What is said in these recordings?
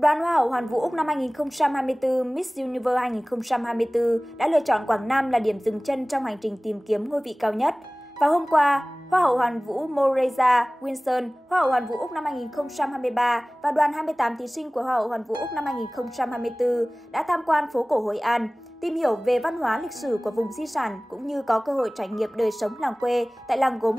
Đoàn Hoa hậu Hoàn vũ Úc năm 2024 Miss Universe 2024 đã lựa chọn Quảng Nam là điểm dừng chân trong hành trình tìm kiếm ngôi vị cao nhất. Và hôm qua, Hoa hậu Hoàn vũ Moreza Wilson, Hoa hậu Hoàn vũ Úc năm 2023 và đoàn 28 thí sinh của Hoa hậu Hoàn vũ Úc năm 2024 đã tham quan phố cổ Hội An, tìm hiểu về văn hóa lịch sử của vùng di sản cũng như có cơ hội trải nghiệm đời sống làng quê tại làng gốm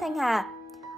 Thanh Hà.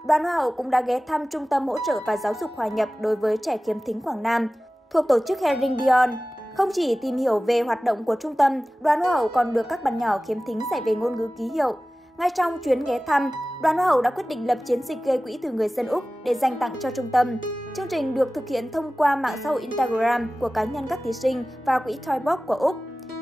Đoàn Hoa hậu cũng đã ghé thăm Trung tâm hỗ trợ và giáo dục hòa nhập đối với trẻ khiếm thính Quảng Nam, thuộc tổ chức Herring Beyond Không chỉ tìm hiểu về hoạt động của trung tâm, đoàn Hoa hậu còn được các bạn nhỏ khiếm thính dạy về ngôn ngữ ký hiệu. Ngay trong chuyến ghé thăm, đoàn Hoa hậu đã quyết định lập chiến dịch gây quỹ từ người dân Úc để dành tặng cho trung tâm. Chương trình được thực hiện thông qua mạng xã hội Instagram của cá nhân các thí sinh và quỹ Toybox của Úc.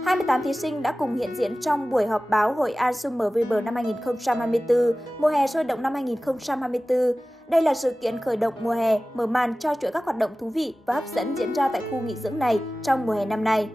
28 thí sinh đã cùng hiện diện trong buổi họp báo Hội An Summer River năm 2024, mùa hè sôi động năm 2024. Đây là sự kiện khởi động mùa hè, mở màn cho chuỗi các hoạt động thú vị và hấp dẫn diễn ra tại khu nghỉ dưỡng này trong mùa hè năm nay.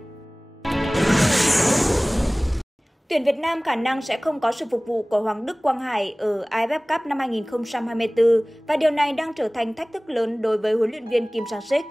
Tuyển Việt Nam khả năng sẽ không có sự phục vụ của Hoàng Đức Quang Hải ở AFF Cup năm 2024 và điều này đang trở thành thách thức lớn đối với huấn luyện viên Kim Sang-sik.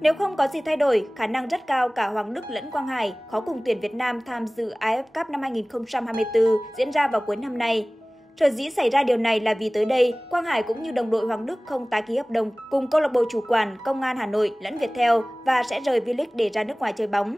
Nếu không có gì thay đổi, khả năng rất cao cả Hoàng Đức lẫn Quang Hải khó cùng tuyển Việt Nam tham dự AFF Cup năm 2024 diễn ra vào cuối năm nay. Sở dĩ xảy ra điều này là vì tới đây, Quang Hải cũng như đồng đội Hoàng Đức không tái ký hợp đồng cùng câu lạc bộ chủ quản Công an Hà Nội lẫn Viettel và sẽ rời V-League để ra nước ngoài chơi bóng.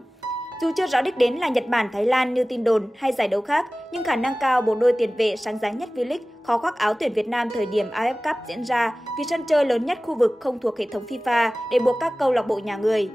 Dù chưa rõ đích đến là Nhật Bản, Thái Lan như tin đồn hay giải đấu khác, nhưng khả năng cao bộ đôi tiền vệ sáng giá nhất V-League khó khoác áo tuyển Việt Nam thời điểm AFF Cup diễn ra vì sân chơi lớn nhất khu vực không thuộc hệ thống FIFA để buộc các câu lạc bộ nhà người.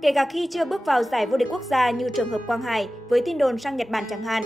Kể cả khi chưa bước vào giải vô địch quốc gia như trường hợp Quang Hải với tin đồn sang Nhật Bản chẳng hạn,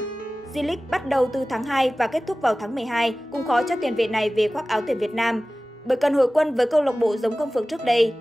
G-League bắt đầu từ tháng 2 và kết thúc vào tháng 12 cũng khó cho tiền vệ này về khoác áo tuyển Việt Nam bởi cần hội quân với câu lạc bộ giống công phượng trước đây.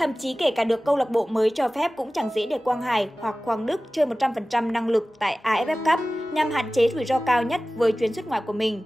Thậm chí kể cả được câu lạc bộ mới cho phép cũng chẳng dễ để Quang Hải hoặc Hoàng Đức chơi 100% năng lực tại AFF Cup nhằm hạn chế rủi ro cao nhất với chuyến xuất ngoại của mình.